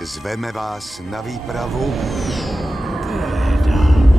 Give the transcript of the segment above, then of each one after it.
Zveme vás na výpravu,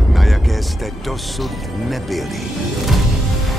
na jaké jste dosud nebyli.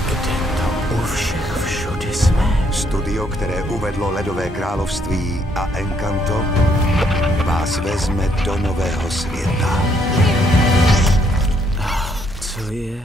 Kde to u všech všudy jsme? Studio, které uvedlo Ledové království a Encanto, vás vezme do nového světa. Co je?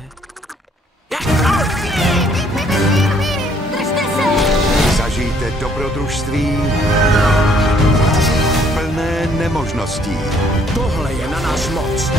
Zažijte dobrodružství plné nemožností. Tohle je na náš moc.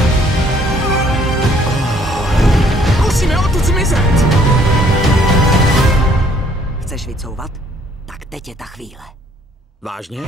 Musíme odtud zmizet! Chceš vycouvat? Tak teď je ta chvíle. Vážně?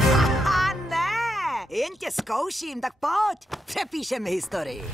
A ne, jen tě zkouším, tak pojď, přepíšem historii.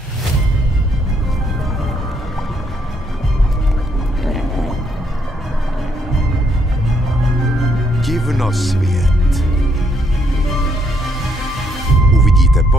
Divnosvět. Uvidíte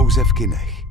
pouze v kinech.